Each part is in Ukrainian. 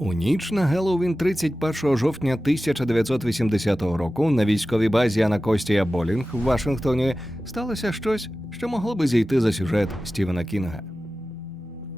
У ніч на Геловін 31 жовтня 1980 року на військовій базі Анакостія Болінг в Вашингтоні сталося щось, що могло би зійти за сюжет Стівена Кінга.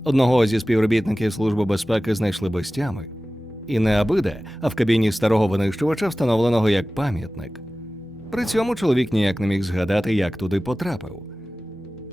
Одного зі співробітників Служби безпеки знайшли без тями. І не абиде, а в кабіні старого винищувача, встановленого як пам'ятник. При цьому чоловік ніяк не міг згадати, як туди потрапив.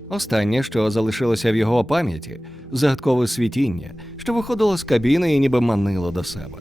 Останнє, що залишилося в його пам'яті, загадкове світіння, що виходило з кабіни і ніби манило до себе.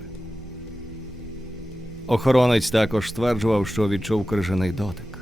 Охоронець також стверджував, що відчув крижаний дотик.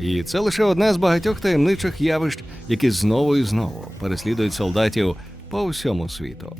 І це лише одне з багатьох таємничих явищ, які знову і знову переслідують солдатів по всьому світу.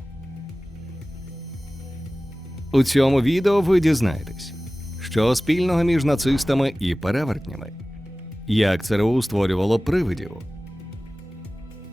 У цьому відео ви дізнаєтесь, що спільного між нацистами і перевертнями, як ЦРУ створювало привидів.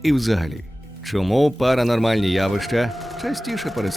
І взагалі, чому паранормальні явища частіше переслідують